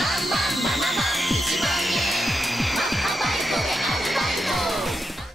My mind